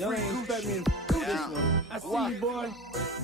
Y'all ain't expect me to do this one. I see you, boy.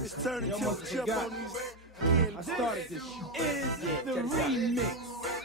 It's turning Y'all to must chip on these. I started this shit. is Yeah, the check this out. remix.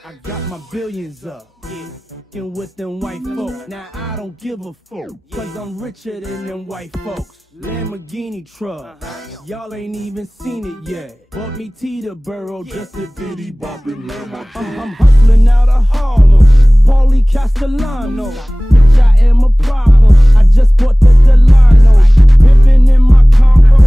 I got my billions up. Yeah. Fucking with them white folk. Now I don't give a fuck. Cause I'm richer than them white folks. Lamborghini truck. Uh-huh. Y'all ain't even seen it yet. Bought me Teterboro, just a bitty boppy Lamborghini. I'm hustling out of Harlem. Paulie Castellano. Bitch, I am a problem. I just bought the Delano. Pimpin' in my combo.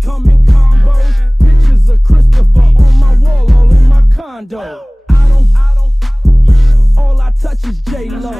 Come in combos. Pictures of Christopher on my wall, all in my condo. I don't, I don't, all I touch is J Lo.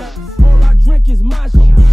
All I drink is my shit.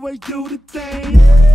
Choppers always do the thing.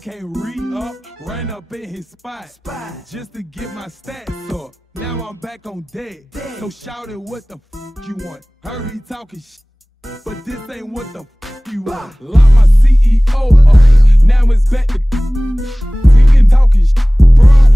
Can't re up, ran up in his spot, Spot. just to get my stats up. Now I'm back on deck. Deck. So shout it, what the f you want? Heard he talking sh, but this ain't what the f you want. Lock my CEO up. Now it's back to he can talking sh, bro.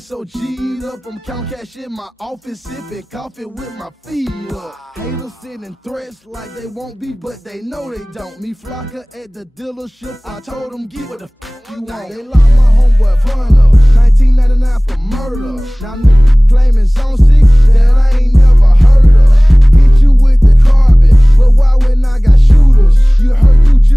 So G'd up. I'm count cash in my office, sipping coffee with my feet up. Haters sending threats like they won't be, but they know they don't. Me flocker at the dealership, I told them get what the f you want. They locked my homeboy up, 1999 for murder. Now niggas claiming zone six that I ain't never heard of. Hit you with the carpet, but why when I got shooters? You heard Gucci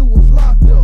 was locked up,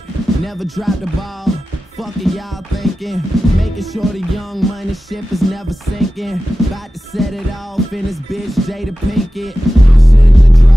it. Never drop the ball. Fuckin' y'all thinking. Making sure the young money ship is never sinking. About to set it off in this bitch, Jada Pinkett. Shouldn't have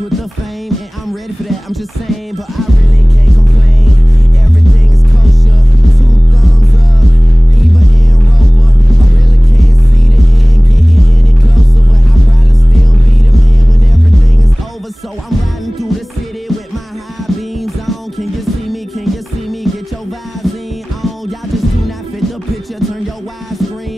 with the fame, and I'm ready for that. I'm just saying, but I really can't complain. Everything is kosher. Two thumbs up, Ebert and Roeper. I really can't see the end getting any closer, but I'd rather still be the man when everything is over. So I'm right.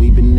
We've been